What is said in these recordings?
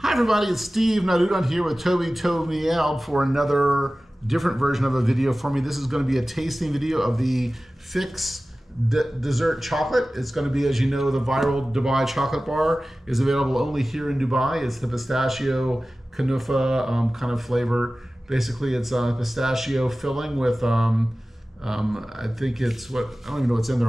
Hi everybody, it's Steve NotUdon here with Toby Toby for another different version of a video for me. This is going to be a tasting video of the Fix dessert chocolate. It's going to be, as you know, the viral Dubai chocolate bar is available only here in Dubai. It's the pistachio knafeh um, kind of flavor. Basically, it's a pistachio filling with, um, um, I think it's what, I don't even know what's in there,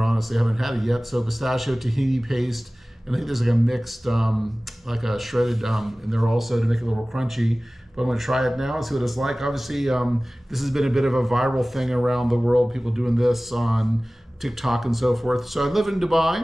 honestly. I haven't had it yet. So pistachio tahini paste, and I think there's like a mixed, um, like a shredded um, in there also to make it a little crunchy. But I'm gonna try it now and see what it's like. Obviously, um, this has been a bit of a viral thing around the world, people doing this on TikTok and so forth. So I live in Dubai,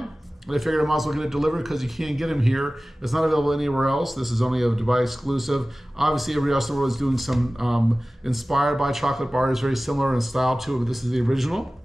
and I figured I might as well get it delivered because you can't get them here. It's not available anywhere else. This is only a Dubai exclusive. Obviously, everybody else in the world is doing some um, inspired by chocolate bars, very similar in style to it, but this is the original.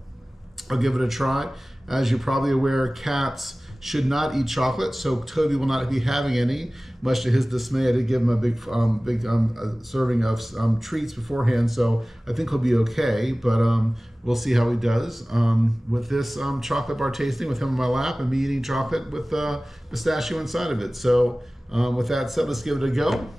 I'll give it a try. As you're probably aware, cats should not eat chocolate, so Toby will not be having any. Much to his dismay, I did give him a big, um, big um, serving of um, treats beforehand, so I think he'll be okay. But um, we'll see how he does um, with this um, chocolate bar tasting with him in my lap and me eating chocolate with uh, pistachio inside of it. So with that said, let's give it a go.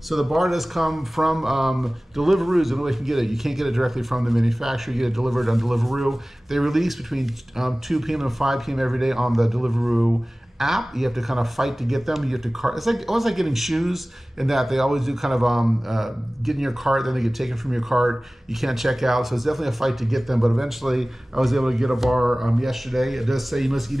So the bar does come from um, Deliveroo is the only way you can get it. You can't get it directly from the manufacturer. You get it delivered on Deliveroo. They release between um, 2 p.m. and 5 p.m. every day on the Deliveroo app. You have to kind of fight to get them. You have to cart. It's like almost like getting shoes in that they always do kind of um, uh, get in your cart, then they get taken from your cart. You can't check out, so it's definitely a fight to get them. But eventually, I was able to get a bar um, yesterday. It does say you must eat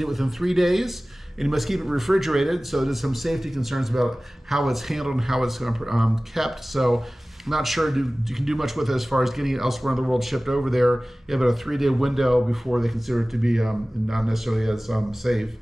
it within three days and you must keep it refrigerated. So there's some safety concerns about how it's handled and how it's um, kept. So I'm not sure do, you can do much with it as far as getting it elsewhere in the world shipped over there. You have a three-day window before they consider it to be um, not necessarily as um, safe.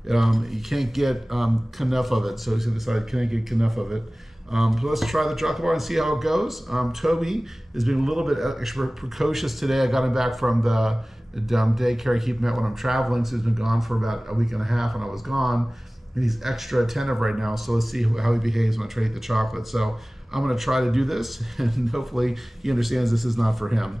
Um, you can't get um, enough of it, so you decide can I get enough of it. Um, let's try the chocolate bar and see how it goes. Um, Toby is being a little bit extra precocious today. I got him back from the um, daycare I keep him at when I'm traveling. So he's been gone for about a week and a half when I was gone. And he's extra attentive right now. So let's see how he behaves when I try to eat the chocolate. So I'm going to try to do this and hopefully he understands this is not for him.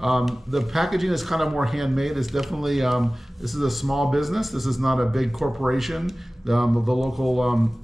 Um, the packaging is kind of more handmade. It's definitely, um, this is a small business. This is not a big corporation. Um, the local um,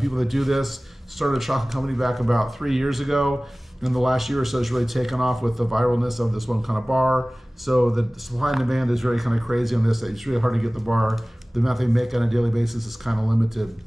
people that do this started a chocolate company back about three years ago in the last year or so has really taken off with the viralness of this one kind of bar. So the supply and demand is really kind of crazy on this. It's really hard to get the bar. The amount they make on a daily basis is kind of limited.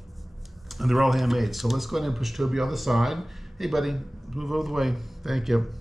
And they're all handmade. So let's go ahead and push Toby on the side. Hey buddy, move of the way. Thank you.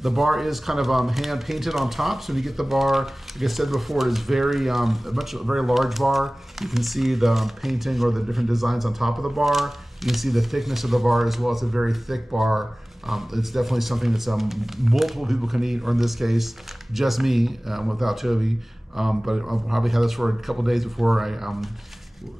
The bar is kind of um, hand painted on top. So when you get the bar, like I said before, it is very um, a much a very large bar. You can see the painting or the different designs on top of the bar. You can see the thickness of the bar as well. It's a very thick bar um, it's definitely something that um, multiple people can eat, or in this case, just me um, without Toby. Um, but I'll probably have this for a couple days before I um,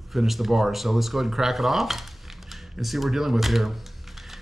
finish the bar. So let's go ahead and crack it off and see what we're dealing with here.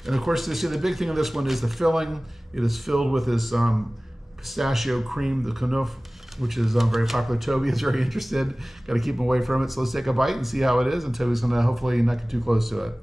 And of course, you see the big thing of this one is the filling. It is filled with this um, pistachio cream, the knafeh, which is um, very popular. Toby is very interested. Got to keep him away from it. So let's take a bite and see how it is. And Toby's going to hopefully not get too close to it.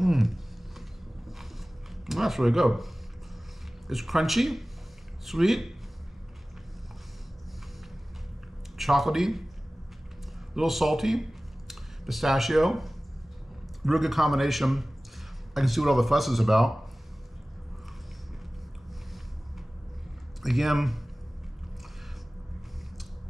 Mmm. That's really good. It's crunchy, sweet, chocolatey, a little salty, pistachio, real good combination. I can see what all the fuss is about. Again,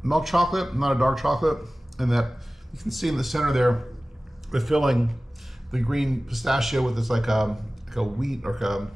milk chocolate, not a dark chocolate, and that you can see in the center there, the filling, the green pistachio with this like um, like a wheat or a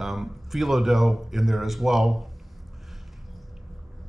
um, phyllo dough in there as well.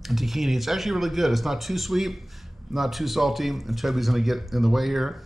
And tahini, it's actually really good. It's not too sweet, not too salty, and Toby's gonna get in the way here.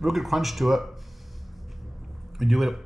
Real good crunch to it. We do it.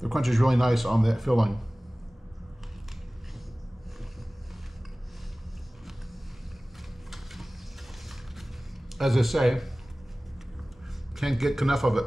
The crunch is really nice on that filling. As I say, can't get enough of it.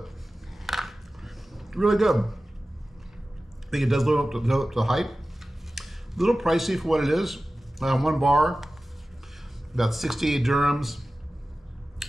Really good. I think it does live up to, live up to the hype. A little pricey for what it is. Uh, one bar, about 68 dirhams.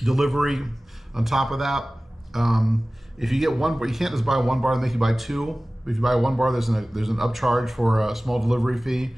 Delivery on top of that. Um, if you get one, you can't just buy one bar and make you buy two. If you buy one bar, there's an there's an upcharge for a small delivery fee.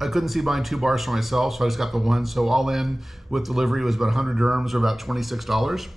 I couldn't see buying two bars for myself, so I just got the one. So all in with delivery was about 100 dirhams or about $26.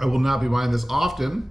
I will not be buying this often,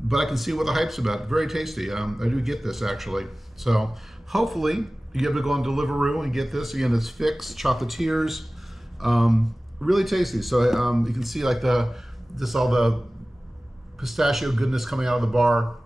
but I can see what the hype's about. Very tasty. Um, I do get this actually. So hopefully you able to go on Deliveroo and get this. Again, it's Fix Chocolatiers. Um, really tasty. So um, you can see like the, just all the pistachio goodness coming out of the bar.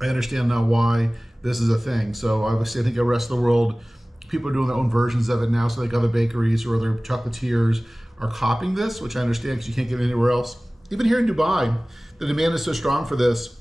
I understand now why this is a thing. So obviously I think the rest of the world, people are doing their own versions of it now. So like other bakeries or other chocolatiers are copying this, which I understand because you can't get it anywhere else. Even here in Dubai, the demand is so strong for this.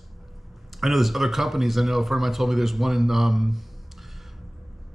I know there's other companies. I know a friend of mine told me there's one in um,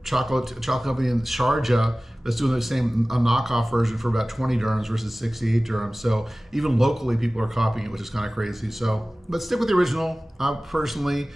chocolate chocolate company in Sharjah that's doing the same a knockoff version for about 20 dirhams versus 68 dirhams. So even locally, people are copying it, which is kind of crazy. So, but stick with the original. I personally,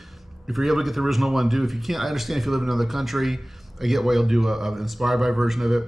if you're able to get the original one, do. If you can't, I understand if you live in another country. I get why you'll do an inspired by version of it.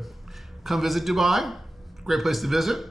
Come visit Dubai. Great place to visit.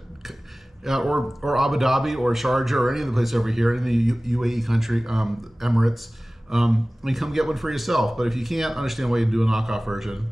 Uh, or, or Abu Dhabi or Sharjah or any of the places over here in the UAE country, um, Emirates. Um, I mean, come get one for yourself. But if you can't, understand why you do a knockoff version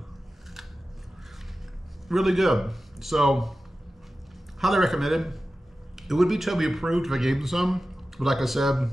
really good. So, highly recommended. It would be Toby approved if I gave them some, but like I said,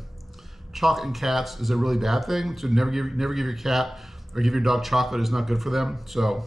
chocolate and cats is a really bad thing. So never give never give your cat or give your dog chocolate is not good for them. So,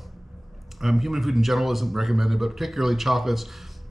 um, human food in general isn't recommended, but particularly chocolates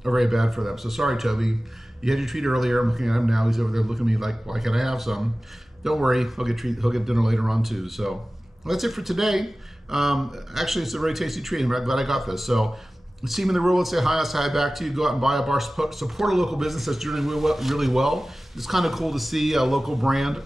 are very bad for them. So sorry, Toby. You had your treat earlier. I'm looking at him now. He's over there looking at me like, why can't I have some? Don't worry, he'll get treat. He'll get dinner later on too. So that's it for today. Um, actually, it's a very tasty treat. I'm glad I got this. So, in the room and say hi. I'll say hi back to you. Go out and buy a bar. Support a local business that's doing really well. It's kind of cool to see a local brand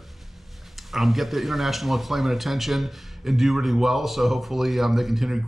um, get the international acclaim and attention and do really well. So hopefully um, they continue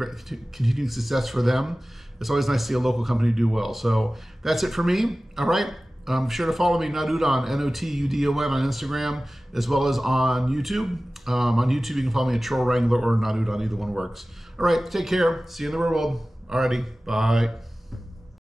continuing success for them. It's always nice to see a local company do well. So that's it for me. All right. Um, sure to follow me, Notudon, N-O-T-U-D-O-N on Instagram, as well as on YouTube. Um, on YouTube, you can follow me at Troll Wrangler or Notudon. Either one works. All right, take care. See you in the real world. Alrighty, bye.